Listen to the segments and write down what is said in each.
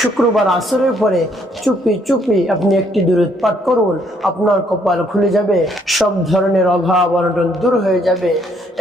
শুক্রবার আসরের পরে চুপি চুপি আপনি একটি দূরত পাঠ করুন, আপনার কপাল খুলে যাবে, সব ধরনের অভাব অনটন দূর হয়ে যাবে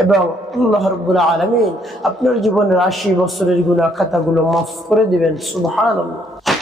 এবং আল্লাহ আলমিন আপনার জীবনের আশি বছরের গুণা খাতাগুলো মাফ করে দিবেন সুবহান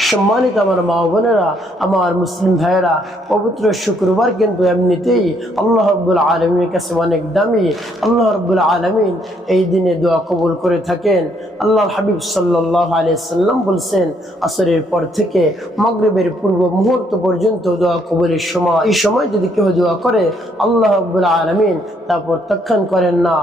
সম্মানিত আমার মা বোনেরা, আমার মুসলিম ভাইয়েরা, পবিত্র শুক্রবার কিন্তু এমনিতেই আল্লাহ রব্বুল আলমীর কাছে অনেক দামি। আল্লাহ রব্বুল আলমিন এই দিনে দোয়া কবুল করে থাকেন। আল্লাহ হাবিব সাল্লাহ আলিয়াল্লাম বলছেন, আসরের পর থেকে মগরিবের পূর্ব মুহূর্ত পর্যন্ত দোয়া কবুলের সময় এই সময় যদি কেউ দোয়া করে, আল্লাহ রব্বুল আলমিন তা প্রত্যাখ্যান করেন না।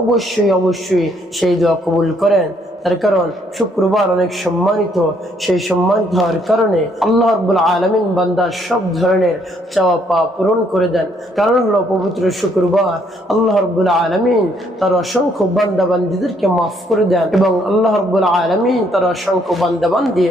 অবশ্যই অবশ্যই সেই দোয়া কবুল করেন। তার কারণ শুক্রবার অনেক সম্মানিত, সেই সম্মানিত হওয়ার কারণে আল্লাহ রব্বুল আলমিন বান্দার সব ধরনের চাওয়া পা পূরণ করে দেন। কারণ হলো পবিত্র শুক্রবার, আল্লাহ রব্বুল আলমিন তার অসংখ্য বান্দা বান্দিদেরকে মাফ করে দেন এবং আল্লাহ রব্বুল আলমিন তার অসংখ্য বান্দা বান্দি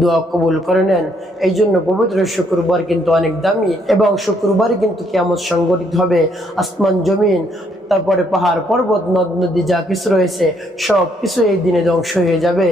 দোয়া কবুল করে নেন। এই জন্য পবিত্র শুক্রবার কিন্তু অনেক দামি এবং শুক্রবার কিন্তু কেমন সংগঠিত হবে। আসমান, জমিন তারপরে পাহাড়, পর্বত, নদ, নদী যা কিছু রয়েছে, সব কিছু এই দিনে ধ্বংস হয়ে যাবে।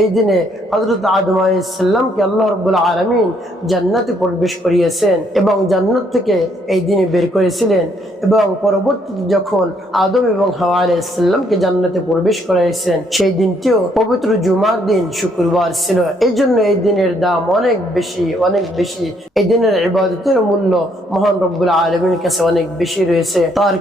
এই দিনে হজরত আদম আলাইসাল্লামকে আল্লাহ রব্বুল আলমিন জান্নাতে প্রবেশ করিয়েছেন এবং জান্নাত থেকে এই দিনে বের করেছিলেন এবং পরবর্তীতে যখন আদম এবং হাওয়া আলাইসাল্লামকে জান্নাতে প্রবেশ করাইছেন, সেই দিনটিও পবিত্র জুমার দিন, শুক্রবার ছিল। এই জন্য এই দিনের দাম অনেক বেশি অনেক বেশি। এই দিনের ইবাদতের মূল্য মহান রব্বুল আলমীর কাছে অনেক বেশি রয়েছে। তার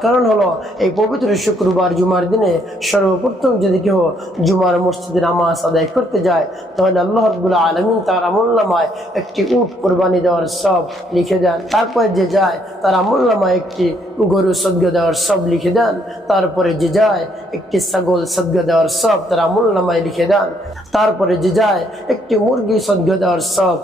কারণ হলো এই পবিত্র শুক্রবার জুমার দিনে সর্বপ্রথম যদি কেউ জুমার মসজিদে নামাজ আদায় করতে যায়, তাহলে আল্লাহ রব্বুল আলমিন তার আমল নামায় একটি উট কোরবানি দেওয়ার সব লিখে দেন। তারপরে যে যায়, তার আমল নামায় একটি গরু সদ্য দেওয়ার সব লিখে দেন। তারপরে যে যায়, একটি ছাগল সদ্য দেওয়ার সব তার আমল নামায় লিখে দেন। তারপরে যে যায়, একটি মুরগি সদ্য দেওয়ার সব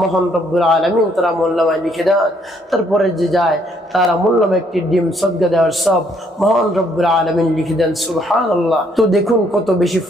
মোহন রব্বুল আলমিন তার আমল নামায় লিখে দেন। তারপরে যে যায়, তার আমল নামে একটি ডিম সদ্য দেওয়ার সব মহান আলমিন লিখে দেন আল্লাহ তো দেখুন কত বেশি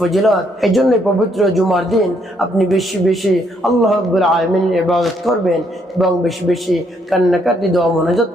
এই পবিত্র জুমার দিন আপনি বেশি বেশি আল্লাহ করবেন এবং বেশি বেশি কান্নাকাটি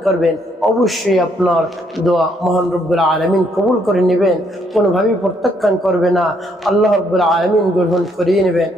করবেন। অবশ্যই আপনার দোয়া মহান রব্বুল আলমিন কবুল করে নেবেন, কোনোভাবেই প্রত্যাখ্যান করবে না। আল্লাহ রব্বুল আলমিন গ্রহণ করিয়ে নেবেন।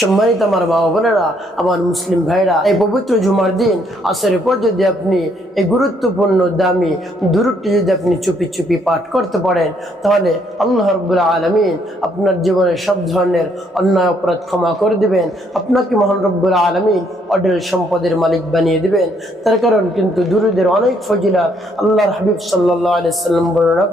সম্মানিত আমার মা বোনেরা, আমার মুসলিম ভাইরা, এই পবিত্র জুমার দিন, আসরের পর যদি আপনি এই গুরুত্বপূর্ণ, দামি দূরটি যদি আপনি চুপি চুপি পাঠ করতে পারেন, তাহলে আল্লাহ রব্বুল্লাহ আলমিন আপনার জীবনের সব ধরনের অন্যায়, অপরাধ ক্ষমা করে দিবেন। আপনাকে মহান রব্বুল আলমিন অডেল সম্পদের মালিক বানিয়ে দিবেন। তার কারণ কিন্তু দুরুদের অনেক ফজিলা আল্লাহর হাবিব সাল্লাহ আলিয়াল্লাম বর্ণনা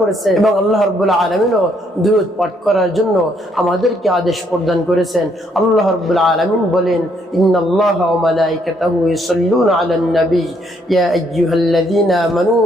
করেছেন এবং আল্লাহ রব্বুল্লাহ আলমিনও দুরুদ পাঠ করার জন্য আমাদেরকে আদেশ প্রদান করেছেন। আল্লাহ রব্বুল আলমিন বলেন, ইন্নাল্লাহ ওয়া মালাইকাতাহু ইউসাল্লুনা আলান নবী। ইয়া আইয়ুহাল্লাযীনা আমানু,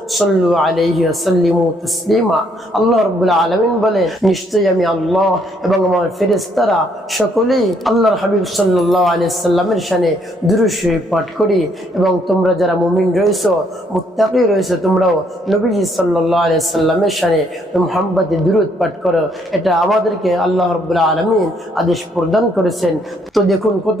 সাল্লু আলাইহি ওয়া সাল্লিমু তাসলিমা। আল্লাহ রব্বুল আলমিন বলেন, নিশ্চয়ই আমি আল্লাহ এবং আমার ফেরেশতারা সকলেই আল্লাহর হাবিব সাল্লাল্লাহু আলাইহি সাল্লামের শানে দুরূদ শরীফ পাঠ করি এবং তোমরা যারা মুমিন রয়েছো, মুত্তাকি রয়েছে, তোমরাও নবীজি সাল্লাল্লাহু আলাইহি সাল্লামের শানে মুহাম্মদে দুরূদ পাঠ করো। এটা আমাদেরকে আল্লাহ রব্বুল আলমিন আদেশ প্রদান করেছেন তো দেখুন কত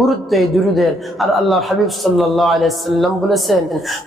গুরুত্ব এই দুরুদের। আর আল্লাহ হাবিব সাল্লাহ আলাইসাল্লাম বলেছেন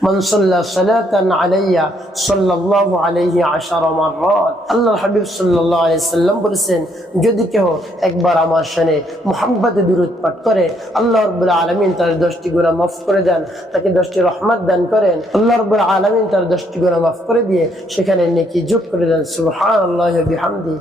মনসল্লা সালাতান আলাইয়া সাল্লাহ আলাইহি আশার মাররাত। আল্লাহ হাবিব সাল্লাহ আলাইসাল্লাম বলেছেন, যদি কেউ একবার আমার শানে মোহাম্মদে দুরুদ পাঠ করে, আল্লাহ রব্বুল আলমিন তার দশটি গুণা মাফ করে দেন, তাকে দশটি রহমত দান করেন, আল্লাহ রব্বুল আলমিন তার দশটি গুণা মাফ করে দিয়ে সেখানে নেকি যোগ করে দেন। সুবহান আল্লাহ বিহামদি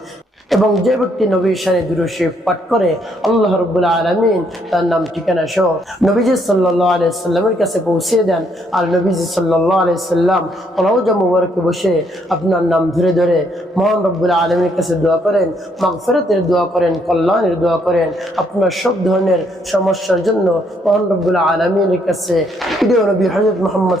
এবং যে ব্যক্তি নবীর সানে দুরুশিফ পাঠ করে, আল্লাহ রব্বুল আলমিন তার নাম, ঠিকানা সহ নবীজি সাল্লাহ আলাইসাল্লামের কাছে পৌঁছে দেন আর নবীজি সাল্লাহ আলাইসাল্লাম রওজা মুবারকে বসে আপনার নাম ধরে ধরে মহান রব্বুল আলমীর কাছে দোয়া করেন, মাগফেরাতের দোয়া করেন, কল্যাণের দোয়া করেন, আপনার সব ধরনের সমস্যার জন্য মহান রব্বুল আলমীর কাছে প্রিয় নবী হজরত মোহাম্মদ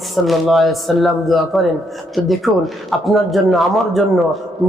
সাল্লাহ সাল্লাম দোয়া করেন। তো দেখুন, আপনার জন্য, আমার জন্য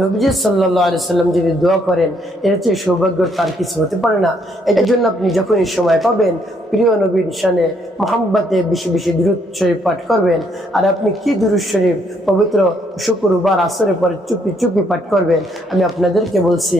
নবীজি সাল্লাহ আলাইসাল্লাম যদি দোয়া করেন, এর চেয়ে সৌভাগ্যর তার কিছু হতে পারে না। এই জন্য আপনি যখনই সময় পাবেন, প্রিয় নবীর শানে মোহাম্মতে বেশি বেশি দূরত শরীফ পাঠ করবেন। আর আপনি কি দূরত শরীফ, পবিত্র শুক্রবার আসরে পরে চুপি চুপি পাঠ করবেন, আমি আপনাদেরকে বলছি,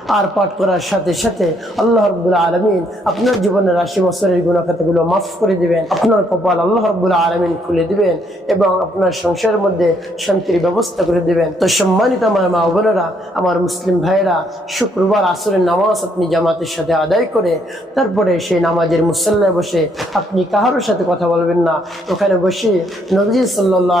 আর পাঠ করার সাথে সাথে আল্লাহ রব্বুল্লাহ আলমিন আপনার জীবনের আশি বছরের গুণাখাতাগুলো মাফ করে দিবেন, আপনার কপাল আল্লাহ রব্বুল্লাহ আলমিন খুলে দিবেন এবং আপনার সংসারের মধ্যে শান্তির ব্যবস্থা করে দিবেন। তো সম্মানিত আমার মা বোনেরা, আমার মুসলিম ভাই ভাইরা শুক্রবার আসরের নামাজ আপনি জামাতের সাথে আদায় করে তারপরে সেই নামাজের মুসল্লায় বসে আপনি কাহারোর সাথে কথা বলবেন না। ওখানে বসে নবজি সাল্লাহ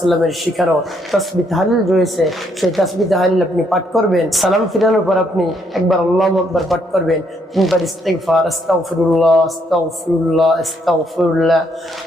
সাল্লামের শিখারও তসবি তাহালিল রয়েছে। সেই তসবি তাহালিল আপনি পাঠ করবেন, সালাম ফিরানোর পর আপনি একবার আল্লাহ একবার পাঠ করবেন, তিনবার ইস্তেগফার, আস্তাগফিরুল্লাহ আস্তাগফিরুল্লাহ আস্তাগফিরুল্লাহ,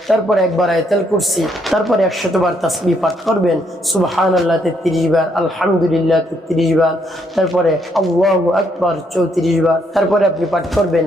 তারপরে একবার আয়াতুল কুরসি, তারপরে একশতবার তাসবিহ পাঠ করবেন, সুবহানাল্লাহ তেত্রিশ বার, আলহামদুলিল্লাহ তেত্রিশ বার, তারপরে আল্লাহু আকবার, চৌত্রিশ বার। তারপরে আপনি পাঠ করবেন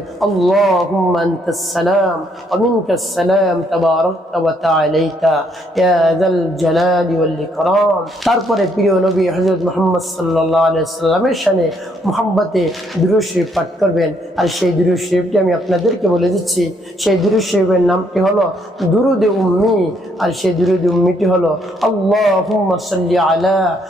তারপরে প্রিয় নবী হযরত মুহাম্মদ সাল্লামের শানে মুহাব্বতে দুরূদ শরীফ পাঠ করবেন। আর সেই দুরূদ শরীফটি আমি আপনাদেরকে বলে দিচ্ছি, সেই দুরূদ শরীফের নামটি হলো দুরুদে উম্মি, আর সেই দুরুদে উম্মিটি হলো আল্লাহুম্মা সাল্লি আলা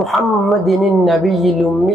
মুহাম্মাদিন নাবিয়্যিল উম্মি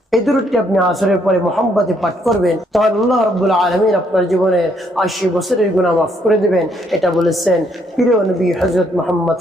এই দুরুদটি আপনি আসরের পরে মোহাম্মতে পাঠ করবেন তাহলে আল্লাহ রাব্বুল আলামিন আপনার জীবনের আশি বছরের গুনাহ মাফ করে দেবেন। এটা বলেছেন প্রিয় নবী হযরত মুহাম্মদ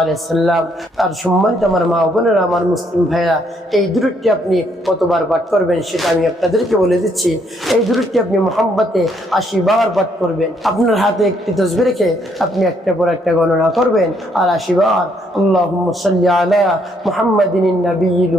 আলাইহি সাল্লাম। আর সম্মানিত আমার মা বোনেরা, আমার মুসলিম ভাইরা এই দুরুদটি আপনি কতবার পাঠ করবেন সেটা আমি আপনাদেরকে বলে দিচ্ছি। এই দুরুদটি আপনি মোহাম্মতে আশি বার পাঠ করবেন। আপনার হাতে একটি তসবি রেখে আপনি একটা পর একটা গণনা করবেন। আর আশি বার আল্লাহুম্মা সাল্লি আলা মুহাম্মাদিন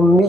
উম্মি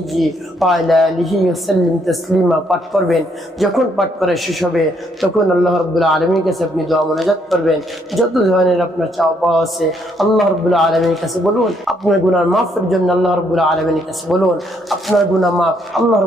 ওয়া আলা আলিহি তাসলিমা পাঠ করবেন। যখন পাঠ শেষ হবে, তখন আল্লাহ আলামিনের কাছে আপনি দোয়া করবেন। যত ধরনের আপনার চাওয়া পাওয়া আছে, আল্লাহ আলামিনের কাছে বলুন, আপনার মাফের জন্য আল্লাহ আলামিনের কাছে বলুন, আপনার মাফ আল্লাহ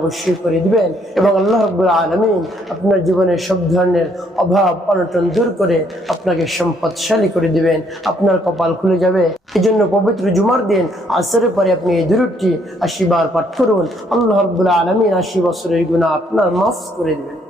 অবশ্যই করে দিবেন এবং আল্লাহ আলামিন আপনার জীবনের সব ধরনের অভাব, অনটন দূর করে আপনাকে সম্পদশালী করে দিবেন। আপনার কপাল খুলে যাবে। এই জন্য পবিত্র জুমার দিন, আসরের পরে আপনি এই দূরটি আশিবার পাঠ করুন। আল্লাহ রাব্বুল আলামিন আশি বছরের গুনাহ আপনার মাফ করে দিবেন।